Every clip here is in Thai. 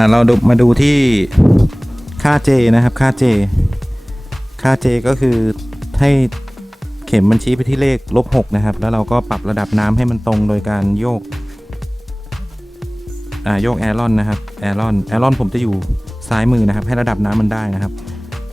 อ่าเราดูมาดูที่ค่า J นะครับ ค่า J ค่า J ก็คือให้เข็มมันชี้ไปที่เลขลบ6นะครับ แล้วเราก็ปรับระดับน้ำให้มันตรงโดยการโยกอ่าโยกแอรอนนะครับแอรอนแอรอนผมจะอยู่ซ้ายมือนะครับ ให้ระดับน้ำมันได้นะครับ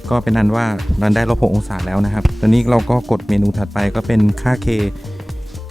ก็เป็นนั้นว่ามันได้ลบ6องศาแล้วนะครับ ตอนนี้เราก็กดเมนูถัดไปก็เป็นค่า K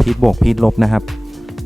พีทบวกพีทลบนะครับ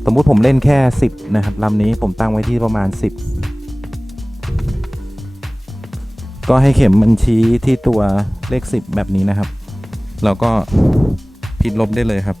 สมมุติผมเล่นแค่ 10 นะครับลำนี้ผมตั้งไว้ที่ประมาณ 10 ก็ให้เข็มมันชี้ที่ตัวเลข 10 แบบนี้นะครับเราก็พีทลบได้เลยครับ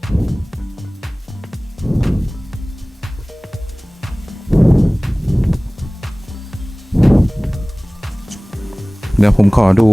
เดี๋ยวผมขอดู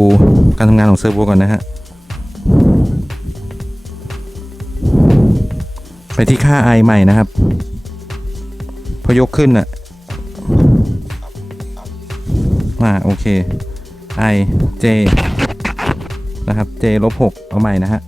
การทำงานของเซอร์โวก่อนนะฮะ ไปที่ค่า i ใหม่นะครับ พอยกขึ้นอะมาโอเค i j นะครับ j ลบ6เอาใหม่นะฮะ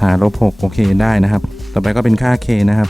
หาลบ6โอเคได้นะครับ ต่อไปก็เป็นค่า k นะครับ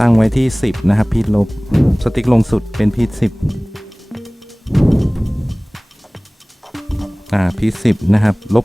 ตั้งไว้ที่ 10 นะครับ พีทลบ สติ๊กลงสุดเป็นพีท10 อ่าพีท10 นะครับ ลบ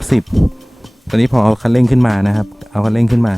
10 ตอนนี้พอเอาคันเร่งขึ้นมานะครับ เอาคันเร่งขึ้นมา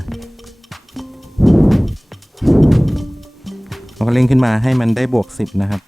เอาคันเร่งขึ้นมาให้มันได้บวก 10 นะครับ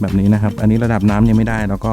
แบบนี้นะครับ อันนี้ระดับน้ำยังไม่ได้แล้วก็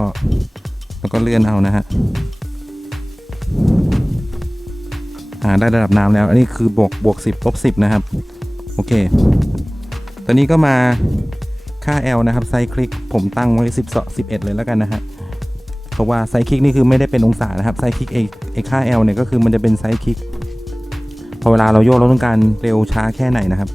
แล้วก็เลื่อนเอานะฮะอ่าได้ระดับน้ำแล้ว อันนี้คือบวกบวก 10ลบ10 นะครับ โอเค ตอนนี้ก็มาค่า L นะครับไซคลิกผมตั้งไว้10 11 เลยแล้วกันนะฮะเพราะว่าไซคลิกนี่คือไม่ได้เป็นองศานะครับไซคลิกไอไอค่า L เนี่ยก็คือมันจะเป็นไซคลิกพอเวลาเราโยกเราต้องการเร็วช้าแค่ไหนนะครับ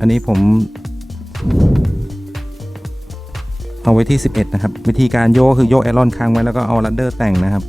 อันนี้ผม เอาไว้ที่ 11 นะครับ วิธีการโยกคือโยกแอรอนค้างไว้แล้วก็เอาลัดเดอร์แต่งนะครับ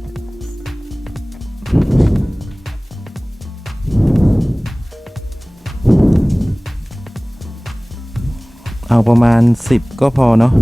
เอาประมาณ 10 ก็พอเนาะ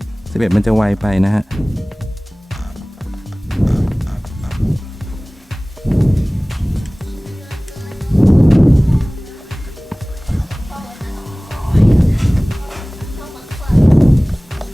11 มันจะไวไปนะฮะ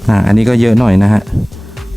อ่าอันนี้ก็เยอะหน่อยนะฮะ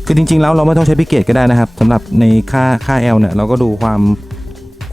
คือจริง ๆ แล้วเราไม่ต้องใช้พิเกตก็ได้นะครับสำหรับในค่าค่า L เนี่ยเราก็ดูความ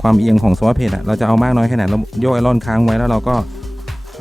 ความเอียงของสวอปเพจอะเราจะเอามากน้อยแค่ไหนเราโยกไอรอนค้างไว้แล้วเราก็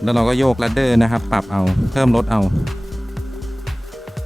แล้วเราก็โยกลัดเดอร์นะครับ ปรับเอาเพิ่มลดเอา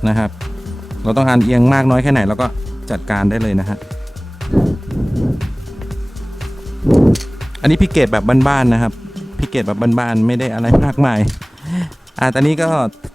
นะครับ เราต้องการเอียงมากน้อยแค่ไหนเราก็จัดการได้เลยนะฮะอันนี้พิเกตแบบบ้านๆนะครับพิเกตแบบบ้านๆไม่ได้อะไรมากมายอ่าตอนนี้ก็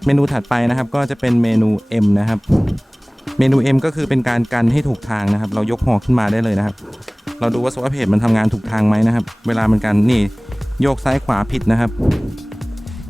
เมนูถัดไปนะครับก็จะเป็นเมนู M นะครับ เมนู M ก็คือเป็นการกันให้ถูกทางนะครับ เรายกหอขึ้นมาได้เลยนะครับ เราดูว่าสวอปเพจมันทำงานถูกทางไหมนะครับ เวลามันกันนี่โยกซ้ายขวาผิดนะครับ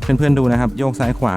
เพื่อนๆดูนะครับ โยกซ้ายขวา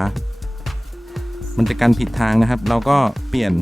มันจะกันผิดทางนะครับ เราก็เปลี่ยน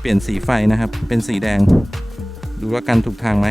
เปลี่ยนสีไฟนะครับ เป็นสีแดง ดูว่ากันถูกทางไหม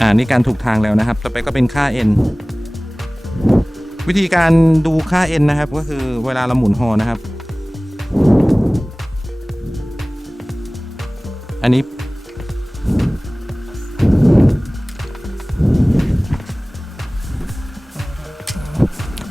อ่านี่การถูกทางแล้วนะครับ ต่อไปก็เป็นค่า n วิธีการดูค่า n นะครับ ก็คือเวลาเราหมุนหอนะครับ อันนี้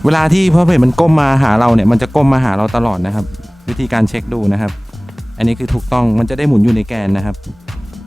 เวลาที่พอเพจมันก้มมาหาเราเนี่ย มันจะก้มมาหาเราตลอดนะครับ วิธีการเช็คดูนะครับ อันนี้คือถูกต้องมันจะได้หมุนอยู่ในแกนนะครับ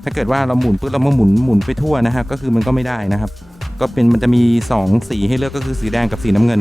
ถ้าเกิดว่าเราหมุนปุ๊บเรามาหมุนหมุนไปทั่วนะครับ ก็คือมันก็ไม่ได้นะครับ ก็เป็นมันจะมี 2 สีให้เลือกก็คือสีแดงกับสีน้ำเงิน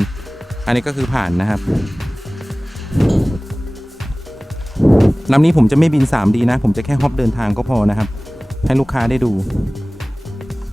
อันนี้ก็คือผ่านนะครับลำนี้ผมจะไม่บิน 3D นะ ผมจะแค่ฮอปเดินทางก็พอนะครับ ให้ลูกค้าได้ดู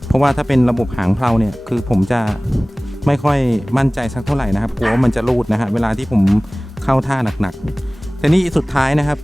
เพราะว่าถ้าเป็นระบบหางเพลาเนี่ยคือผมจะไม่ค่อยมั่นใจสักเท่าไหร่นะครับกลัวว่ามันจะรูดนะฮะเวลาที่ผมเข้าท่าหนักๆแต่นี่สุดท้ายนะครับ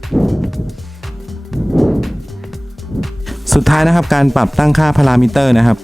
สุดท้ายนะครับการปรับตั้งค่าพารามิเตอร์นะครับ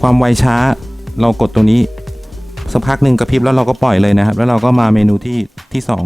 ความไวช้าเรากดตัวนี้สักพักหนึ่งกระพริบแล้วเราก็ปล่อยเลยนะครับ แล้วเราก็มาเมนูที่ที่สอง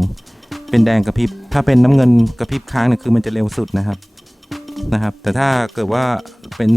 เป็นแดงกระพริบ ถ้าเป็นน้ำเงินกระพริบค้างเนี่ยคือมันจะเร็วสุดนะครับนะครับ แต่ถ้าเกิดว่าเป็น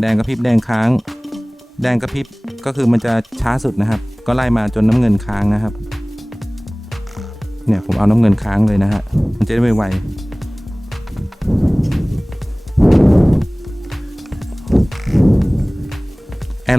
แดงกระพริบแดงค้าง แดงกระพริบก็คือมันจะช้าสุดนะครับ ก็ไล่มาจนน้ำเงินค้างนะครับ เนี่ยผมเอาน้ำเงินค้างเลยนะฮะมันจะได้ไวๆ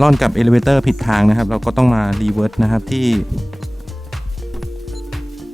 รอนกับเอลิเวเตอร์ผิดทางนะครับ เราก็ต้องมารีเวิร์สนะครับที่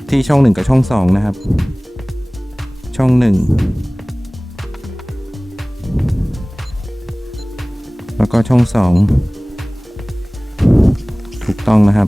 ที่ช่อง 1 กับช่อง 2 นะครับ ช่อง 1 แล้วก็ช่อง 2 ถูกต้องนะครับ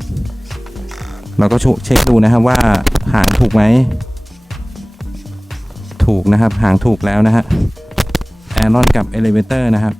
เราก็เช็คดูนะครับว่าหางถูกไหม ถูกนะครับ หางถูกแล้วนะฮะแอรอนกับเอลิเวเตอร์นะครับ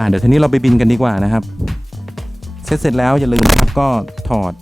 อ่าเดี๋ยวทีนี้เราไปบินกันดีกว่านะครับ เสร็จเสร็จแล้วอย่าลืมนะครับก็ถอด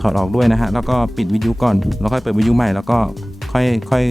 ถอดออกด้วยนะฮะแล้วก็ปิดวิทยุก่อนแล้วค่อยเปิดวิทยุใหม่แล้วก็ค่อยค่อย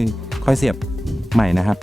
ค่อยเสียบใหม่นะครับ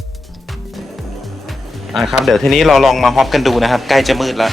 อ่าครับเดี๋ยวทีนี้เราลองมาฮอปกันดูนะครับ ใกล้จะมืดแล้ว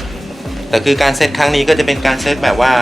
แต่คือการเซตครั้งนี้ก็จะเป็นการเซตแบบว่า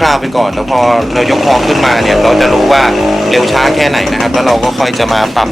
คร่าวๆไปก่อน แล้วพอเรายกฮอขึ้นมาเนี่ย เราจะรู้ว่าเร็วช้าแค่ไหนนะครับ แล้วเราก็ค่อยจะมาปรับ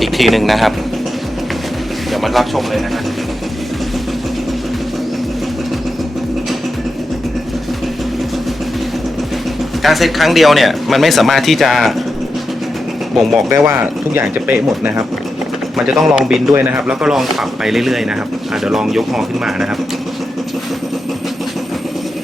อีกทีหนึ่งนะครับ ดี๋ยวมารับชมเลยนะฮะการเซตครั้งเดียวเนี่ย มันไม่สามารถที่จะบ่งบอกได้ว่าทุกอย่างจะเป๊ะหมดนะครับ มันจะต้องลองบินด้วยนะครับ แล้วก็ลองปรับไปเรื่อยๆนะครับเดี๋ยวลองยกฮอขึ้นมานะครับ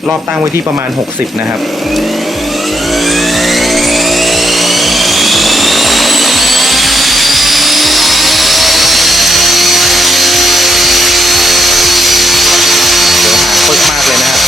รอบตั้งไว้ที่ประมาณ 60 นะครับ เดี๋ยวหางปึ๊กมากเลยนะครับ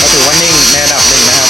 ก็ถือว่านิ่งในระดับหนึ่งนะครับ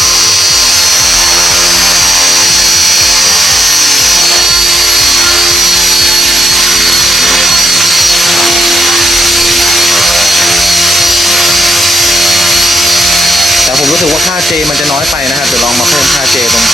แต่ผม รู้สึกว่าค่า J มันจะน้อยไปนะครับเดี๋ยวลองมาเพิ่มค่า J ตรง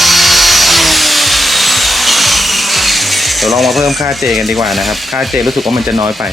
เดี๋ยวลองมาเพิ่มค่า J กันดีกว่านะครับ ค่า J รู้สึกว่ามันจะน้อยไป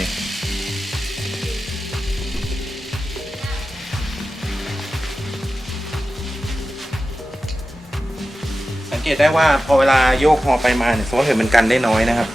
สังเกตได้ว่าพอเวลาโยกฮอไปมาเนี่ยโซลเห็นมันกันได้น้อยนะครับ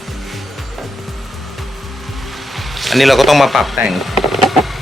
อันนี้เราก็ต้องมาปรับแต่ง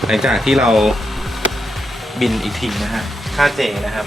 หลังจากที่เราบินอีกทีนะฮะ ค่าเจนะครับ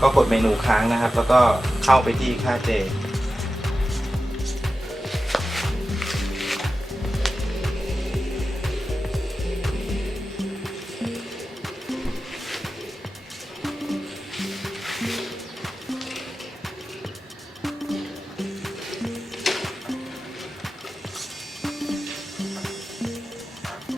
ก็กดเมนูค้างนะครับ แล้วก็เข้าไปที่ค่าเจ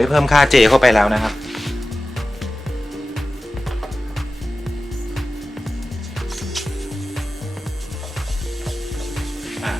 ได้เพิ่มค่าเจเข้าไปแล้วนะครับอ่า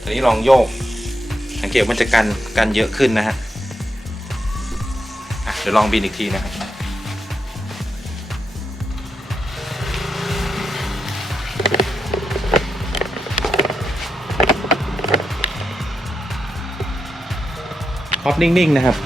ทีนี้ลองโยก สังเกตมันจะกันกันเยอะขึ้นนะฮะะเดี๋ยวลองบินอีกทีนะครับ พับนิ่งๆนะครับ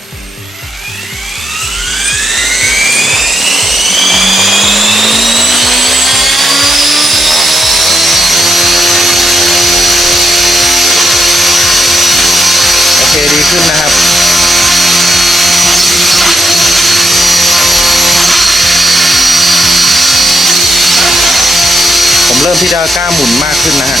มเริ่มที่จะกล้าหมุนมากขึ้นนะฮะ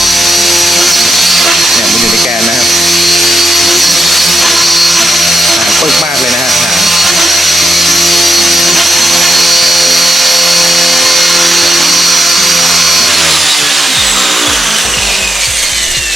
เนี่ยมันอยู่ในแกนนะครับหางปึกมากเลยนะฮะหาง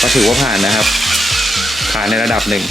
ก็ถือว่าผ่านนะครับผ่านในระดับหนึ่ง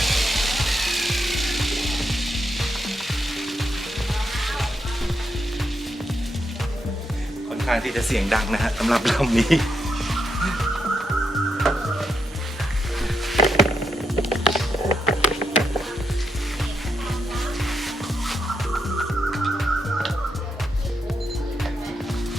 างที่จะเสียงดังนะฮะสำหรับลำนี้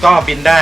ก็บินได้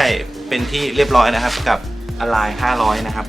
เป็นที่เรียบร้อยนะครับกับอ l ไล500 นะครับ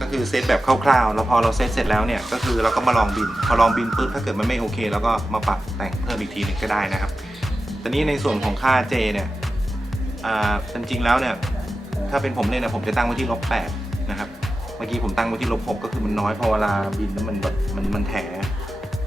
ก็คือเซตแบบคร่าวๆ แล้วพอเราเซตเสร็จแล้วเนี่ย ก็คือเราก็มาลองบิน พอลองบินปุ๊บถ้าเกิดมันไม่โอเค แล้วก็มาปรับแต่งเพิ่มอีกทีหนึ่งก็ได้นะครับ ตอนนี้ในส่วนของค่า J เนี่ย จริงๆแล้วเนี่ยถ้าเป็นผมเนี่ยนะผมจะตั้งไว้ที่ลบแปดนะครับเมื่อกี้ผมตั้งไว้ที่ลบหกก็คือมันน้อยพอเวลาบินแล้วมันแบบมันมันแถ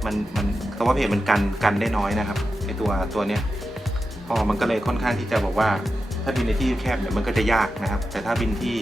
มันมันแต่ว่าเพจมันกันกันได้น้อยนะครับไอตัวตัวเนี้ยพอมันก็เลยค่อนข้างที่จะบอกว่า ถ้าบินในที่แคบเนี่ยมันก็จะยากนะครับ แต่ถ้าบินที่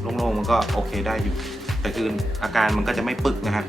โล่งๆมันก็โอเคได้อยู่ แต่คืออาการมันก็จะไม่ปึกนะครับ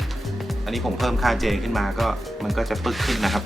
อันนี้ผมเพิ่มค่าเจขึ้นมาก็มันก็จะปึกขึ้นนะครับ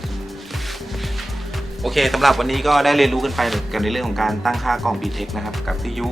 โอเคสำหรับวันนี้ก็ได้เรียนรู้กันไปกันในเรื่องของการตั้งค่ากล่อง BTEC นะครับ กับที่ยุ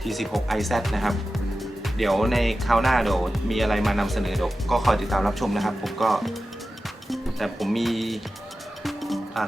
T16IZ นะครับ เดี๋ยวในคราวหน้าเดี๋ยวมีอะไรมานำเสนอเดี๋ยวก็คอยติดตามรับชมนะครับ ผมก็ แต่ผมมี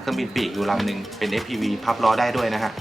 เครื่องบินปีกอยู่ลำหนึ่งเป็น FPV พับล้อได้ด้วยนะฮะ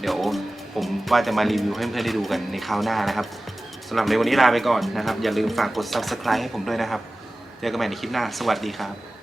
เดี๋ยวผมว่าจะมารีวิวให้เพื่อนๆได้ดูกันในคราวหน้านะครับสำหรับในวันนี้ลาไปก่อนนะครับ อย่าลืมฝากกด Subscribe ให้ผมด้วยนะครับ เจอกันใหม่ในคลิปหน้า สวัสดีครับ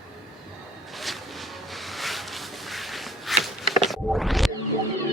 Thank you.